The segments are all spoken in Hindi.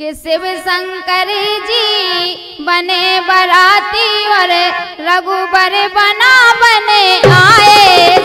कि शिव शंकर जी बने बराती और रघुबर बना बने आए।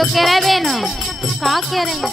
तो कह रहे बे ना कहा कह रहे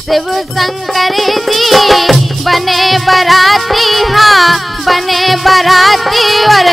शिव शंकर जी बने बराती हाँ बने बराती और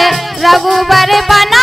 रघुबर बना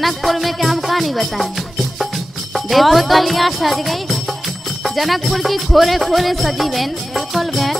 जनकपुर में के हम कहानी बताएँ? देखो कलिया तो सज गई। जनकपुर की खोरे खोरे सजी बहन बिल्कुल बहन।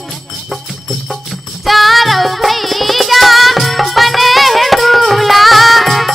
चारों भैया बने दूल्हा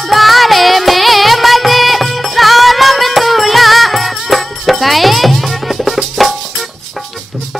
द्वारे में बजे राम दूल्हा गए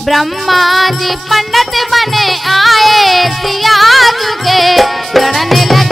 ब्रह्मा जी पंडित बने आए सिया के चढ़ने लगे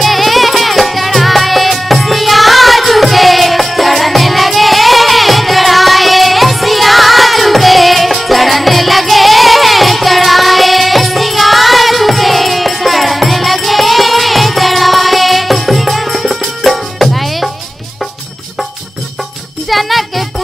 जनकपुर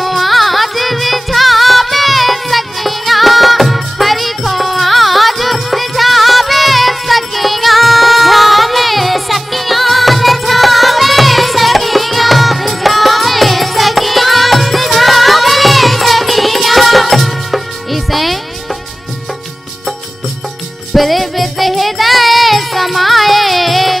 समाए।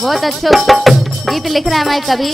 बहुत अच्छा गीत लिख रहा है मैं कभी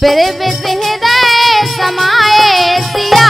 समाए हृदय समाये सिया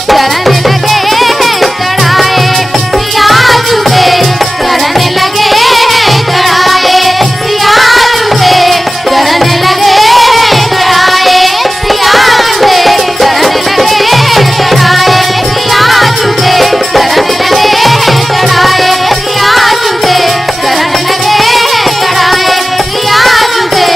चरण लगे।